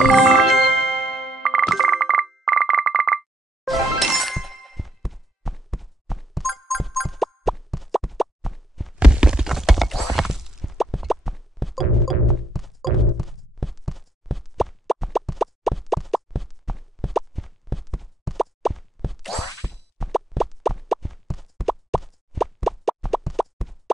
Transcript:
Bye.